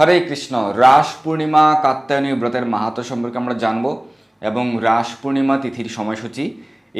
হরে কৃষ্ণ। রাস পূর্ণিমা কাত্যায়নী ব্রতের মাহাত্ম সম্পর্কে আমরা জানব এবং রাস পূর্ণিমা তিথির সময়সূচি।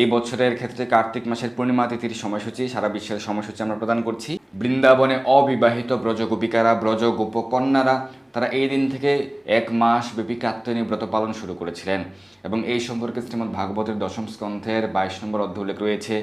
এই বছরের ক্ষেত্রে কার্তিক মাসের পূর্ণিমা তিথির সময়সূচি, সারা বিশ্বের সময়সূচি আমরা প্রদান করছি। বৃন্দাবনে অবিবাহিত ব্রজ গোপিকারা, ব্রজ গোপকন্যারা, তারা এই দিন থেকে এক মাস ব্যাপী কাত্যায়নী ব্রত পালন শুরু করেছিলেন এবং এই সম্পর্কে শ্রীমদ্ ভাগবতের দশম স্কন্ধের বাইশ নম্বর অধ্যায় উল্লেখ রয়েছে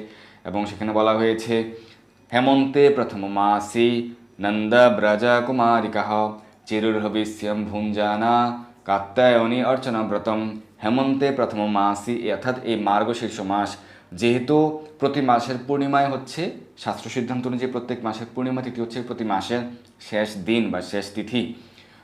এবং সেখানে বলা হয়েছে, হেমন্তে প্রথম মাসি নন্দ ব্রজ কুমারিকাহ চিরুর্ভবিষ্যম ভুঞ্জানা কাত্যায়নী অর্চনা ব্রতম হেমন্তে প্রথম মাসি অর্থাৎ এই মার্গশীর্ষ মাস। যেহেতু প্রতি মাসের পূর্ণিমায় হচ্ছে, শাস্ত্র সিদ্ধান্ত অনুযায়ী প্রত্যেক মাসের পূর্ণিমা তিথি হচ্ছে প্রতি মাসের শেষ দিন বা শেষ তিথি।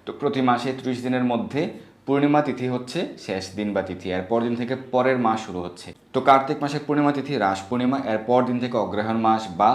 তো প্রতি মাসে ত্রিশ দিনের মধ্যে পূর্ণিমা তিথি হচ্ছে শেষ দিন বা তিথি। এর দিন থেকে পরের মাস শুরু হচ্ছে। তো কার্তিক মাসের পূর্ণিমা তিথি রাস পূর্ণিমা। এর পর দিন থেকে অগ্রহায়ণ মাস বা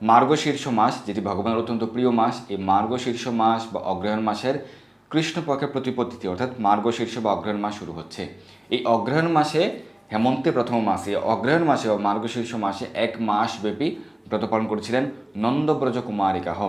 মার্গশীর্ষ মাস, যেটি ভগবানের অত্যন্ত প্রিয় মাস, এই মার্গশীর্ষ মাস বা অগ্রহায়ণ মাসের কৃষ্ণপক্ষের প্রতিপদ তিথি অর্থাৎ মার্গশীর্ষ বা অগ্রহায়ণ মাস শুরু হচ্ছে। এই অগ্রহায়ণ মাসে, হেমন্তে প্রথম মাসে অগ্রহায়ণ মাসে বা মার্গশীর্ষ মাসে এক মাস ব্যাপী ব্রত পালন করেছিলেন নন্দব্রজ কুমারিকাহ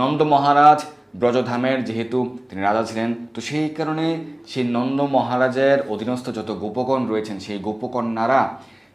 নন্দ মহারাজ ব্রজধামের যেহেতু তিনি রাজা ছিলেন, তো সেই কারণে সেই নন্দ মহারাজের অধীনস্থ যত গোপগণ রয়েছেন, সেই গোপকন্যারা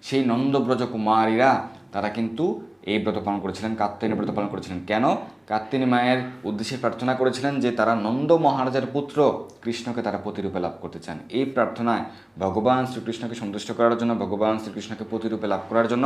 সেই নন্দব্রজ কুমারীরা তারা কিন্তু এই ব্রত পালন করেছিলেন, কাত্যায়নী ব্রত পালন করেছিলেন। কেন? কাত্যায়নী মায়ের উদ্দেশ্যে প্রার্থনা করেছিলেন যে তারা নন্দ মহারাজের পুত্র কৃষ্ণকে তারা প্রতিরূপে লাভ করতে চান। এই প্রার্থনায় ভগবান শ্রীকৃষ্ণকে সন্তুষ্ট করার জন্য, ভগবান শ্রীকৃষ্ণকে প্রতিরূপে লাভ করার জন্য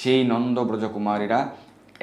সেই নন্দ ব্রজকুমারীরা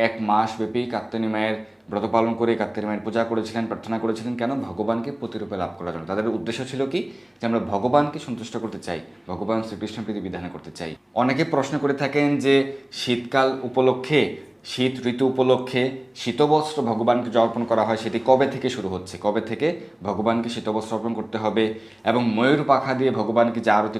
এক মাসব্যাপী কাত্যায়নী মায়ের ব্রত পালন করে কার্তের মায়ের পূজা করেছিলেন, প্রার্থনা করেছিলেন, কেন ভগবানকে প্রতিরূপে লাভ করার জন্য? তাদের উদ্দেশ্য ছিল কি? যে আমরা ভগবানকে সন্তুষ্ট করতে চাই, ভগবান শ্রীকৃষ্ণ প্রীতি বিধান করতে চাই। অনেকে প্রশ্ন করে থাকেন যে শীতকাল উপলক্ষে শীত ঋতু উপলক্ষে শীতবস্ত্র ভগবানকে যে অর্পণ করা হয়, সেটি কবে থেকে শুরু হচ্ছে? কবে থেকে ভগবানকে শীতবস্ত্র অর্পণ করতে হবে এবং ময়ূর পাখা দিয়ে ভগবানকে যে আরতি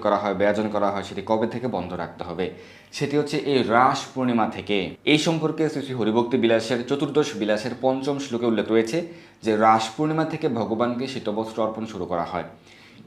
করা হয় ব্যজন করা হয়, সেটি কবে থেকে বন্ধ রাখতে হবে? সেটি হচ্ছে এই রাস পূর্ণিমা থেকে। এই সম্পর্কে শ্রী শ্রী হরিভক্তি বিলাসের, চতুর্দশ বিলাসের পঞ্চম শ্লোকে উল্লেখ রয়েছে যে রাস পূর্ণিমা থেকে ভগবানকে শীতবস্ত্র অর্পণ শুরু করা হয়।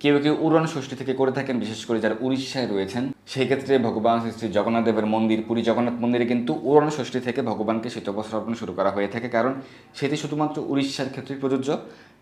কেউ কেউ উড়ন ষষ্ঠী থেকে করে থাকেন, বিশেষ করে যারা উড়িষ্যায় রয়েছেন। সেই ক্ষেত্রে ভগবান শ্রী জগন্নাথ দেবের মন্দির, পুরী জগন্নাথ মন্দিরে কিন্তু উড়ন ষষ্ঠী থেকে ভগবানকে শীতবস্ত্র অর্পণ শুরু করা হয়ে থাকে। কারণ সেটি শুধুমাত্র উড়িষ্যার ক্ষেত্রে প্রযোজ্য।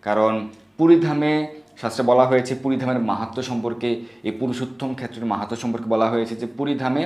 কারণ পুরীধামে শাস্ত্রে বলা হয়েছে পুরীধামের মাহাত্ম সম্পর্কে, এই পুরুষোত্তম ক্ষেত্রের মাহাত্ম সম্পর্কে বলা হয়েছে যে পুরীধামে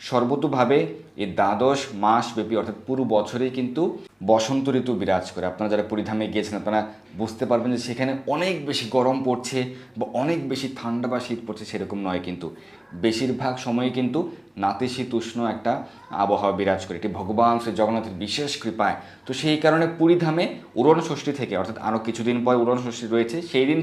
সর্বতোভাবে এই দ্বাদশ মাস ব্যাপী অর্থাৎ পুরো বছরেই কিন্তু বসন্ত ঋতু বিরাজ করে। আপনারা যারা পুরীধামে গিয়েছেন, আপনারা বুঝতে পারবেন যে সেখানে অনেক বেশি গরম পড়ছে বা অনেক বেশি ঠান্ডা বা শীত পড়ছে সেরকম নয় কিন্তু। বেশিরভাগ সময় কিন্তু নাতিশীতোষ্ণ একটা আবহাওয়া বিরাজ করে। এটি ভগবান শ্রী জগন্নাথের বিশেষ কৃপায়। তো সেই কারণে পুরীধামে উড়ন ষষ্ঠী থেকে, অর্থাৎ আরও কিছুদিন পর উড়ন ষষ্ঠী রয়েছে, সেই দিন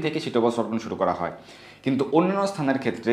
থেকে শীতবস্ত্র অর্পণ শুরু করা হয়। কিন্তু অন্যান্য স্থানের ক্ষেত্রে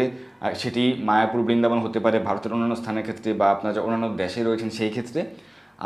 সেটি মায়াপুর বৃন্দাবন হতে পারে, ভারতের অন্যান্য স্থানের ক্ষেত্রে বা আপনার যে অন্যান্য দেশে রয়েছেন সেই ক্ষেত্রে,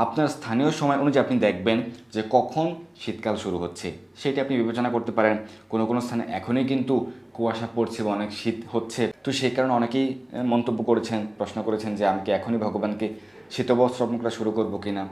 আপনার স্থানীয় সময় অনুযায়ী আপনি দেখবেন যে কখন শীতকাল শুরু হচ্ছে। সেটি আপনি বিবেচনা করতে পারেন। কোনো কোনো স্থানে এখনই কিন্তু কুয়াশা পড়ছে বা অনেক শীত হচ্ছে। তো সেই কারণে অনেকেই মন্তব্য করেছেন, প্রশ্ন করেছেন যে আমি কি এখনই ভগবানকে শীতবস্ত্র অর্পণ করা শুরু করব কিনা?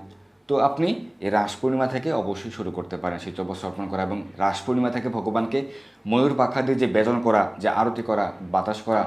তো আপনি এই রাস পূর্ণিমা থেকে অবশ্যই শুরু করতে পারেন শীতবস্ত্র অর্পণ করা এবং রাস পূর্ণিমা থেকে ভগবানকে ময়ূর পাখা দিয়ে যে বেজন করা, যে আরতি করা, বাতাস করা,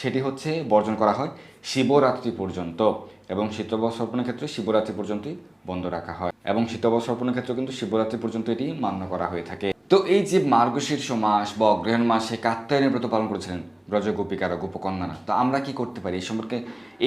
সেটি হচ্ছে বর্জন করা হয় শিবরাত্রি পর্যন্ত এবং শীতবস্ত্র অর্পণের ক্ষেত্রে শিবরাত্রি পর্যন্তই বন্ধ রাখা হয় এবং শীতবস্ত্র অর্পণের ক্ষেত্রে কিন্তু শিবরাত্রি পর্যন্ত এটি মান্য করা হয়ে থাকে। তো এই যে মার্গশীর্ষ মাস বা অগ্রহায়ণ মাসে কাত্যায়নের ব্রত পালন করেছিলেন ব্রজ গোপিকারা গোপকন্যারা তো আমরা কি করতে পারি? এই সম্পর্কে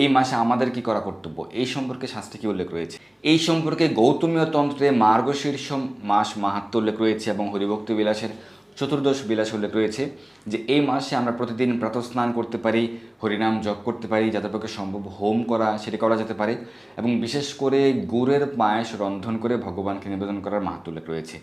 এই মাসে আমাদের কি করা কর্তব্য? এই সম্পর্কে শাস্ত্রে কি উল্লেখ রয়েছে? এই সম্পর্কে গৌতমীয় তন্ত্রে মার্গশীর্ষ মাস মাহাত্ম উল্লেখ রয়েছে এবং হরিভক্তি বিলাসের চতুর্দশ বিলাস উল্লেখ রয়েছে যে এই মাসে আমরা প্রতিদিন প্রাতঃস্নান করতে পারি, হরিনাম জপ করতে পারি, যাদের পক্ষে সম্ভব হোম করা, সেটি করা যেতে পারে এবং বিশেষ করে গুড়ের পায়েস রন্ধন করে ভগবানকে নিবেদন করার মাহাত্ম উল্লেখ রয়েছে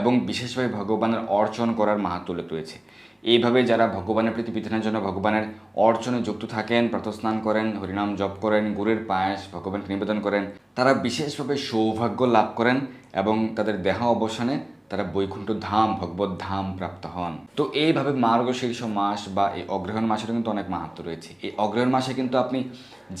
এবং বিশেষভাবে ভগবানের অর্চন করার মাহাত্ম উল্লেখ রয়েছে। এইভাবে যারা ভগবানের প্রতি বিধানের জন্য ভগবানের অর্চনে যুক্ত থাকেন, প্রাতঃস্নান করেন, হরিনাম জপ করেন, গুড়ের পায়েস ভগবানকে নিবেদন করেন, তারা বিশেষভাবে সৌভাগ্য লাভ করেন এবং তাদের দেহ অবসানে তারা বৈকুণ্ঠ ধাম, ভগবত ধাম প্রাপ্ত হন। তো এইভাবে মার্গশীর্ষ মাস বা এই অগ্রহণ মাসেরও কিন্তু অনেক মাহাত্ম রয়েছে। এই অগ্রহণ মাসে কিন্তু আপনি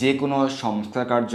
যে কোনো সংস্কার কার্য,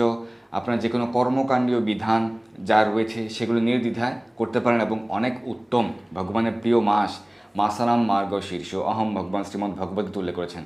আপনার যে কোনো কর্মকাণ্ডীয় বিধান যা রয়েছে সেগুলো নির্দ্বিধায় করতে পারেন এবং অনেক উত্তম, ভগবানের প্রিয় মাস মাসারাম মার্গ শীর্ষ অহম ভগবান শ্রীমদ ভগবত উল্লেখ করেছেন।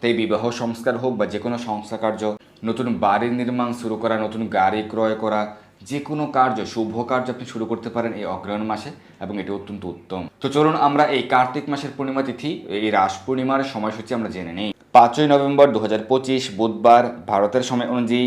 তাই বিবাহ সংস্কার হোক বা যে কোনো সংস্কার কার্য, নতুন বাড়ি নির্মাণ শুরু করা, নতুন গাড়ি ক্রয় করা যে কোনো কার্য, শুভ কার্য আপনি শুরু করতে পারেন এই অগ্রহায়ণ মাসে এবং এটি অত্যন্ত উত্তম। তো চলুন আমরা এই কার্তিক মাসের পূর্ণিমা তিথি, এই রাস পূর্ণিমার সময়সূচি আমরা জেনে নিই। পাঁচই নভেম্বর দু হাজার পঁচিশ, বুধবার, ভারতের সময় অনুযায়ী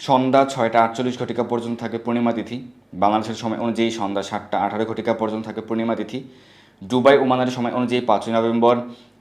সন্ধ্যা ছয়টা আটচল্লিশ ঘটিকা পর্যন্ত থাকে পূর্ণিমা তিথি। বাংলাদেশের সময় অনুযায়ী সন্ধ্যা সাতটা আঠারো ঘটিকা পর্যন্ত থাকে পূর্ণিমা তিথি। দুবাই ওমানের সময় অনুযায়ী পাঁচই নভেম্বর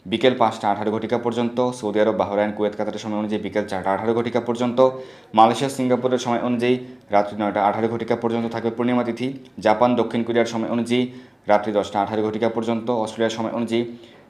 বিকেল পাঁচটা আঠারো ঘটিকা পর্যন্ত, সৌদি আরব, বাহরাইন, কুয়েত, কাতারের সময় অনুযায়ী বিকেল চারটা আঠারো ঘটিকা পর্যন্ত, মালয়েশিয়া, সিঙ্গাপুরের সময় অনুযায়ী রাত্রি নয়টা আঠারো ঘটিকা পর্যন্ত থাকবে পূর্ণিমা তিথি, জাপান, দক্ষিণ কোরিয়ার সময় অনুযায়ী রাত্রি দশটা আঠারো ঘটিকা পর্যন্ত, অস্ট্রেলিয়ার সময় অনুযায়ী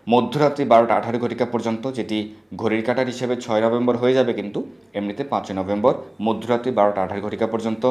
মধ্যরাত্রি বারোটা আঠারো ঘটিকা পর্যন্ত, যেটি ঘড়ির কাটার হিসেবে ছয় নভেম্বর হয়ে যাবে কিন্তু, এমনিতে পাঁচই নভেম্বর মধ্যরাত্রি বারোটা আঠারো ঘটিকা পর্যন্ত।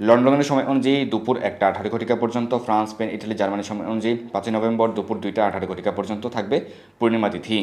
লন্ডনের সময় অনুযায়ী দুপুর একটা আঠারো ঘটিকা পর্যন্ত, ফ্রান্স, স্পেন, ইটালি, জার্মানির সময় অনুযায়ী পাঁচই নভেম্বর দুপুর দুইটা আঠারো ঘটিকা পর্যন্ত থাকবে পূর্ণিমা তিথি।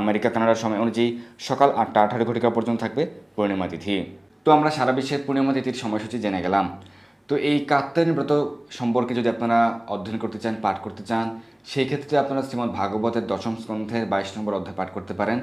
আমেরিকা, কানাডার সময় অনুযায়ী সকাল আটটা আঠারো ঘটিকা পর্যন্ত থাকবে পূর্ণিমা তিথি। তো আমরা সারা বিশ্বের পূর্ণিমা তিথির সময়সূচি জেনে গেলাম। তো এই কাত্যায়নী ব্রত সম্পর্কে যদি আপনারা অধ্যয়ন করতে চান, পাঠ করতে চান, সেই ক্ষেত্রে আপনারা শ্রীমদ্ ভাগবতের দশম স্কন্ধের বাইশ নম্বর অধ্যায় পাঠ করতে পারেন।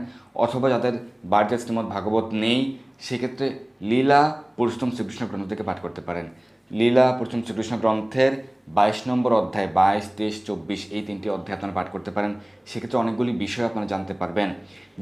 অথবা যাদের বাড়িতে শ্রীমদ্ ভাগবত নেই সেক্ষেত্রে লীলা পুরুষোত্তম শ্রীকৃষ্ণ গ্রন্থ থেকে পাঠ করতে পারেন। লীলা পুরুষোত্তম শ্রীকৃষ্ণ গ্রন্থের বাইশ নম্বর অধ্যায়, বাইশ, তেইশ, চব্বিশ এই তিনটি অধ্যায় আপনারা পাঠ করতে পারেন। সেক্ষেত্রে অনেকগুলি বিষয় আপনারা জানতে পারবেন।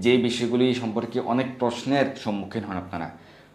যেই বিষয়গুলি সম্পর্কে অনেক প্রশ্নের সম্মুখীন হন আপনারা।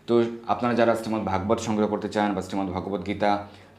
তো আপনারা যারা শ্রীমদ্ ভাগবত সংগ্রহ করতে চান বা শ্রীমদ্ ভগবত গীতা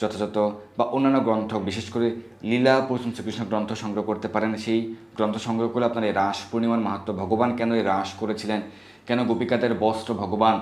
যথাযথ বা অন্যান্য গ্রন্থ, বিশেষ করে লীলা পুরুষ শ্রীকৃষ্ণ গ্রন্থ সংগ্রহ করতে পারেন, সেই গ্রন্থ সংগ্রহ করে আপনার এই রাস পূর্ণিমার মাহাত্ম, ভগবান কেন এই রাস করেছিলেন? কেন গোপিকাদের বস্ত্র ভগবান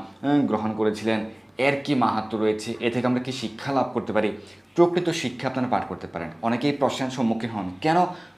গ্রহণ করেছিলেন? এর কি মাহাত্ম রয়েছে? এ থেকে আমরা কি শিক্ষা লাভ করতে পারি? প্রকৃত শিক্ষা আপনারা পাঠ করতে পারেন। অনেকেই প্রশ্নের সম্মুখীন হন, কেন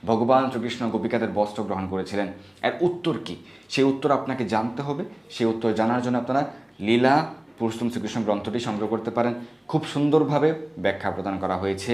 ভগবান শ্রীকৃষ্ণ গোপিকাদের বস্ত্র গ্রহণ করেছিলেন? এর উত্তর কি? সেই উত্তর আপনাকে জানতে হবে। সেই উত্তর জানার জন্য আপনারা লীলা, পুরুষোত্তম শ্রীকৃষ্ণ গ্রন্থটি সংগ্রহ করতে পারেন। খুব সুন্দরভাবে ব্যাখ্যা প্রদান করা হয়েছে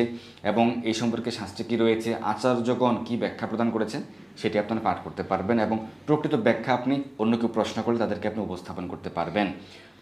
এবং এই সম্পর্কে শাস্ত্রে কী রয়েছে, আচার্যগণ কী ব্যাখ্যা প্রদান করেছেন, সেটি আপনারা পাঠ করতে পারবেন এবং প্রকৃত ব্যাখ্যা আপনি অন্য কেউ প্রশ্ন করলে তাদেরকে আপনি উপস্থাপন করতে পারবেন।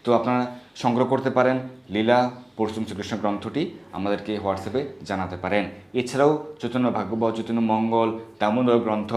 তো আপনারা সংগ্রহ করতে পারেন লীলা পরশুম শ্রীকৃষ্ণ গ্রন্থটি আমাদেরকে হোয়াটসঅ্যাপে জানাতে পারেন। এছাড়াও চৈতন্য ভাগবত, চৈতন্য মঙ্গল, দামোদর গ্রন্থ,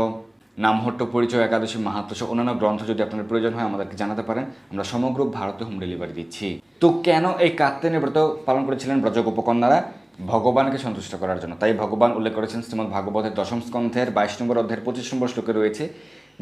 নামহট্ট পরিচয় একাদশী মাহাত্ম অন্যান্য গ্রন্থ যদি আপনার প্রয়োজন হয় আমাদেরকে জানাতে পারেন। আমরা সমগ্র ভারতে হোম ডেলিভারি দিচ্ছি। তো কেন এই কাত্যায়নী ব্রত পালন করেছিলেন ব্রজগোপকন্যারা? ভগবানকে সন্তুষ্ট করার জন্য। তাই ভগবান উল্লেখ করেছেন শ্রীমদ ভাগবতের দশম স্কন্ধের বাইশ নম্বর অধ্যায়ের পঁচিশ নম্বর শ্লোকে রয়েছে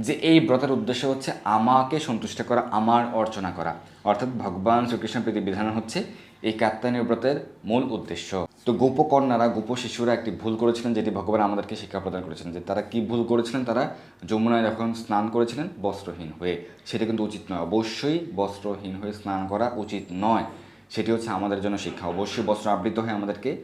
যে, এই ব্রতের উদ্দেশ্য হচ্ছে আমাকে সন্তুষ্ট করা, আমার অর্চনা করা। অর্থাৎ ভগবান শ্রীকৃষ্ণ প্রীতি বিধান হচ্ছে এই কাত্যায়নী ব্রতের মূল উদ্দেশ্য। তো গোপকন্যারা, গোপ শিশুরা একটি ভুল করেছিলেন যেটি ভগবান আমাদেরকে শিক্ষা প্রদান করেছিলেন, যে তারা কি ভুল করেছিলেন? তারা যমুনায় যখন স্নান করেছিলেন, বস্ত্রহীন হয়ে। সেটা কিন্তু উচিত নয়। অবশ্যই বস্ত্রহীন হয়ে স্নান করা উচিত নয়। সেটি হচ্ছে আমাদের জন্য শিক্ষা। অবশ্যই বস্ত্র আবৃত হয়ে আমাদেরকে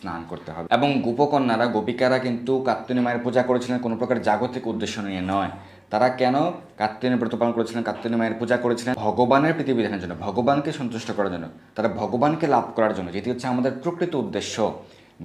স্নান করতে হবে। এবং গোপকন্যারা, গোপিকারা কিন্তু কাত্তিনী মায়ের পূজা করেছিলেন, কোনো প্রকার জাগতিক উদ্দেশ্য নিয়ে নয়। তারা কেন কাত্তিনী ব্রত পালন করেছিলেন কাত্তিনী মায়ের পূজা করেছিলেন? ভগবানের প্রীতিবিধানের জন্য, ভগবানকে সন্তুষ্ট করার জন্য, তারা ভগবানকে লাভ করার জন্য। যেটি হচ্ছে আমাদের প্রকৃত উদ্দেশ্য,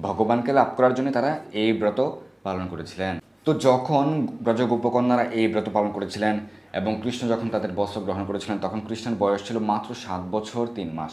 ভগবানকে লাভ করার জন্য তারা এই ব্রত পালন করেছিলেন। তো যখন ব্রজ গোপকন্যারা এই ব্রত পালন করেছিলেন এবং কৃষ্ণ যখন তাদের বস্ত্র গ্রহণ করেছিলেন, তখন কৃষ্ণের বয়স ছিল মাত্র সাত বছর তিন মাস।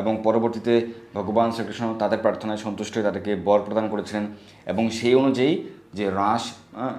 এবং পরবর্তীতে ভগবান শ্রীকৃষ্ণ তাদের প্রার্থনায় সন্তুষ্ট হয়ে তাদেরকে বর প্রদান করেছিলেন এবং সেই অনুযায়ী যে রাস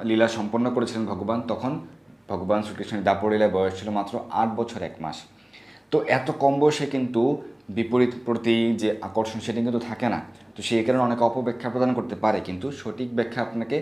লীলা সম্পন্ন করেছিলেন ভগবান, তখন ভগবান শ্রীকৃষ্ণের দাপড়ীলায় বয়স ছিল মাত্র আট বছর এক মাস। তো এত কম বয়সে কিন্তু বিপরীত প্রতি যে আকর্ষণ সেটি কিন্তু থাকে না। তো সেই কারণে অনেক অপব্যাখ্যা প্রদান করতে পারে, কিন্তু সঠিক ব্যাখ্যা আপনাকে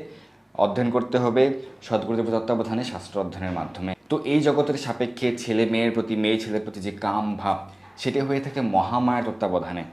অধ্যয়ন করতে হবে সদ্গুরুদেব তত্ত্বাবধানে শাস্ত্র অধ্যয়নের মাধ্যমে। তো এই জগতের সাপেক্ষে ছেলে মেয়ের প্রতি মেয়ে ছেলের প্রতি যে কাম ভাব সেটি হয়ে থাকে মহামায়ের তত্ত্বাবধানে।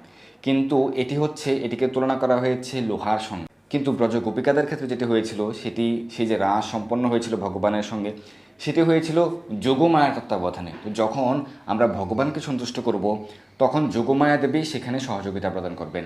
কিন্তু এটি হচ্ছে, এটিকে তুলনা করা হয়েছে লোহার সঙ্গে। কিন্তু ব্রজ গোপিকাদের ক্ষেত্রে যেটি হয়েছিল, সেটি, সেই যে রাস সম্পন্ন হয়েছিল ভগবানের সঙ্গে, সেটি হয়েছিল যোগমায়ার তত্ত্বাবধানে। তো যখন আমরা ভগবানকে সন্তুষ্ট করব, তখন যোগমায়া দেবী সেখানে সহযোগিতা প্রদান করবেন।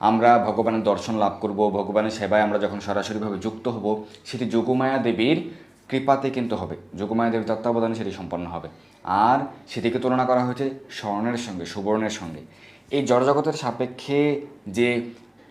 আমরা ভগবানের দর্শন লাভ করব, ভগবানের সেবায় আমরা যখন সরাসরিভাবে যুক্ত হব, সেটি যোগমায়া দেবীর কৃপাতে কিন্তু হবে। যোগমায়া দেবীর তত্ত্বাবধানে সেটি সম্পন্ন হবে। আর সেটিকে তুলনা করা হয়েছে স্বর্ণের সঙ্গে, সুবর্ণের সঙ্গে। এই জড়জগতের সাপেক্ষে যে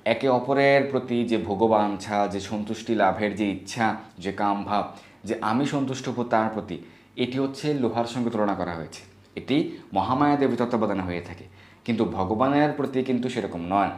একে অপরের প্রতি যে ভোগবাঞ্ছা যে সন্তুষ্টি লাভের যে ইচ্ছা, যে কাম ভাব, যে আমি সন্তুষ্ট হব তার প্রতি, এটি হচ্ছে লোহার সঙ্গে তুলনা করা হয়েছে। এটি মহামায়া দেবী তত্ত্বাবধানে হয়ে থাকে। কিন্তু ভগবানের প্রতি কিন্তু সেরকম নয়।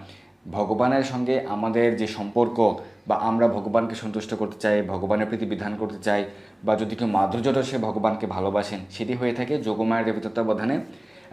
ভগবানের সঙ্গে আমাদের যে সম্পর্ক বা আমরা ভগবানকে সন্তুষ্ট করতে চাই, ভগবানের প্রতি বিধান করতে চাই, বা যদি কেউ মাধুর্যটা সে ভগবানকে ভালোবাসেন, সেটি হয়ে থাকে যোগমায়ের দেবী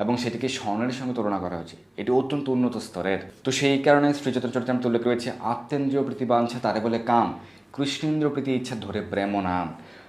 এবং সেটিকে স্বর্ণের সঙ্গে তুলনা করা হয়েছে। এটি অত্যন্ত উন্নত স্তরের। তো সেই কারণে শ্রীচত্র চরিতামৃত উল্লেখ রয়েছে আত্মেন্দ্রীয় প্রীতি বাঞ্ছা তারে বলে কাম কৃষ্ণেন্দ্র প্রীতি ইচ্ছা ধরে প্রেম নাম।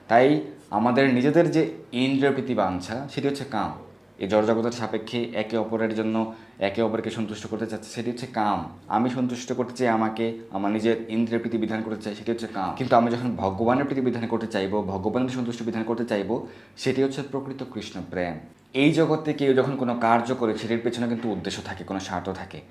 তাই আমাদের নিজেদের যে ইন্দ্রিয় প্রীতি বাঞ্ছা সেটি হচ্ছে কাম। এই জড়জগতের সাপেক্ষে একে অপরের জন্য একে অপরকে সন্তুষ্ট করতে চাচ্ছে, সেটি হচ্ছে কাম। আমি সন্তুষ্ট করতে চাই আমাকে, আমার নিজের ইন্দ্রিয়ের প্রীতি বিধান করতে চাই, সেটি হচ্ছে কাম। কিন্তু আমি যখন ভগবানের প্রীতি বিধান করতে চাইব, ভগবানের সন্তুষ্ট বিধান করতে চাইব, সেটি হচ্ছে প্রকৃত কৃষ্ণ প্রেম। এই জগতে কেউ যখন কোনো কার্য করে, সেটির পেছনে কিন্তু উদ্দেশ্য থাকে, কোনো স্বার্থ থাকে।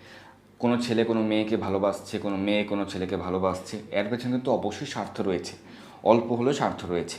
কোনো ছেলে কোনো মেয়েকে ভালোবাসছে, কোনো মেয়ে কোনো ছেলেকে ভালোবাসছে, এর পেছনে কিন্তু অবশ্যই স্বার্থ রয়েছে। অল্প হলেও স্বার্থ রয়েছে।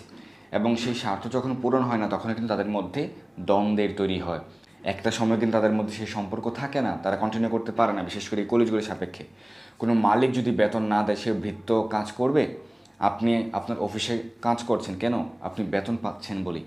এবং সেই স্বার্থ যখন পূরণ হয় না তখন কিন্তু তাদের মধ্যে দ্বন্দ্বের তৈরি হয়। একটা সময় কিন্তু তাদের মধ্যে সেই সম্পর্ক থাকে না, তারা কন্টিনিউ করতে পারে না, বিশেষ করে কলেজগুলির সাপেক্ষে। কোনো মালিক যদি বেতন না দেয়, সে ভৃত্য কাজ করবে? আপনি, আপনার অফিসে কাজ করছেন কেন? আপনি বেতন পাচ্ছেন বলি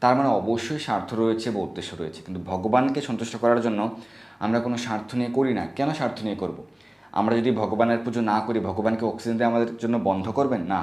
তার মানে অবশ্যই স্বার্থ রয়েছে বা উদ্দেশ্য রয়েছে, কিন্তু ভগবানকে সন্তুষ্ট করার জন্য আমরা কোনো স্বার্থ নিয়ে করি না। কেন স্বার্থ নিয়ে করব। আমরা যদি ভগবানের পুজো না করি ভগবানকে অক্সিজেন দিয়ে আমাদের জন্য বন্ধ করবেন? না।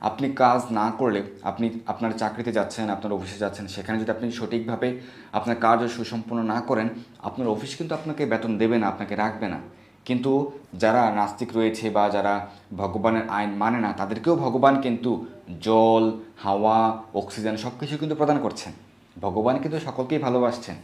আপনি কাজ না করলে আপনি আপনার চাকরিতে যাচ্ছেন, আপনার অফিসে যাচ্ছেন, সেখানে যদি আপনি সঠিকভাবে আপনার কাজ সুসম্পন্ন না করেন, আপনার অফিস কিন্তু আপনাকে বেতন দেবে না, আপনাকে রাখবে না। কিন্তু যারা নাস্তিক রয়েছে বা যারা ভগবানের আইন মানে না, তাদেরকেও ভগবান কিন্তু জল, হাওয়া, অক্সিজেন সব কিছু কিন্তু প্রদান করছেন। ভগবান কিন্তু সকলকেই ভালোবাসছেন।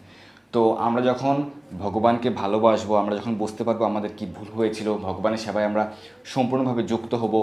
তো আমরা যখন ভগবানকে ভালোবাসবো, আমরা যখন বুঝতে পারব আমাদের কি ভুল হয়েছিল, ভগবানের সেবায় আমরা সম্পূর্ণভাবে যুক্ত হব,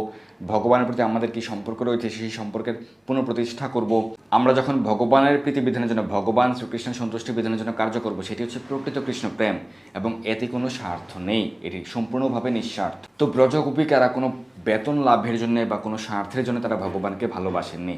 ভগবানের প্রতি আমাদের কি সম্পর্ক রয়েছে সেই সম্পর্কের পুনঃপ্রতিষ্ঠা করব, আমরা যখন ভগবানের প্রীতি বিধানের জন্য, ভগবান শ্রীকৃষ্ণের সন্তুষ্টি বিধানের জন্য কার্য করব, সেটি হচ্ছে প্রকৃত কৃষ্ণ প্রেম এবং এতে কোনো স্বার্থ নেই, এটি সম্পূর্ণভাবে নিঃস্বার্থ। তো ব্রজগোপিকারা কোনো বেতন লাভের জন্য বা কোনো স্বার্থের জন্য তারা ভগবানকে ভালোবাসেননি।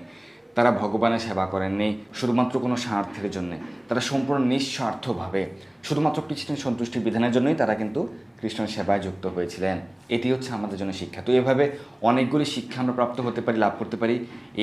তারা ভগবানের সেবা করেননি, শুধুমাত্র কোনো স্বার্থের জন্যে। তারা সম্পূর্ণ নিঃস্বার্থভাবে, শুধুমাত্র কৃষ্ণের সন্তুষ্টির বিধানের জন্যই তারা কিন্তু কৃষ্ণের সেবায় যুক্ত হয়েছিলেন। এটি হচ্ছে আমাদের জন্য শিক্ষা। তো এভাবে অনেকগুলি শিক্ষা আমরা প্রাপ্ত হতে পারি, লাভ করতে পারি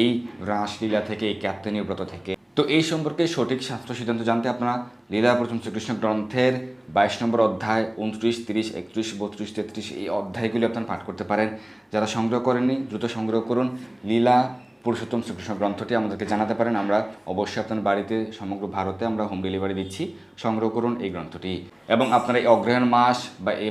এই রাসলীলা থেকে, এই ক্যাপ্তেনীয় ব্রত থেকে। তো এই সম্পর্কে সঠিক শাস্ত্র সিদ্ধান্ত জানতে আপনারা লীলা প্রথম শ্রীকৃষ্ণ গ্রন্থের বাইশ নম্বর অধ্যায় উনত্রিশ তিরিশ, একত্রিশ, বত্রিশ, তেত্রিশ এই অধ্যায়গুলি আপনারা পাঠ করতে পারেন। যারা সংগ্রহ করেননি, দ্রুত সংগ্রহ করুন। লীলা পুরুষোত্তম শ্রীকৃষ্ণ গ্রন্থটি আমাদেরকে জানাতে পারেন। আমরা অবশ্যই আপনার বাড়িতে, সমগ্র ভারতে আমরা হোম ডেলিভারি দিচ্ছি। সংগ্রহ করুন এই গ্রন্থটি। এবং আপনারা এই অগ্রহায়ণ মাস বা এই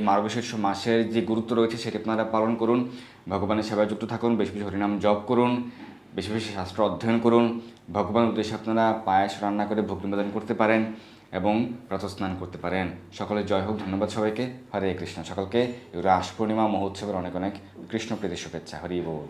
মার্গশীর্ষ মাসের যে গুরুত্ব রয়েছে, সেটি আপনারা পালন করুন। ভগবানের সেবায় যুক্ত থাকুন, বেশি বেশি হরিনাম জপ করুন, বেশি বেশি শাস্ত্র অধ্যয়ন করুন। ভগবানের উদ্দেশ্যে আপনারা পায়েস রান্না করে ভোগ নিবেদন করতে পারেন এবং প্রাতস্নান করতে পারেন। সকলে জয় হোক, ধন্যবাদ সবাইকে। হরে কৃষ্ণ। সকলকে রাস পূর্ণিমা মহোৎসবের অনেক অনেক কৃষ্ণ প্রীতি শুভেচ্ছা। হরি বল।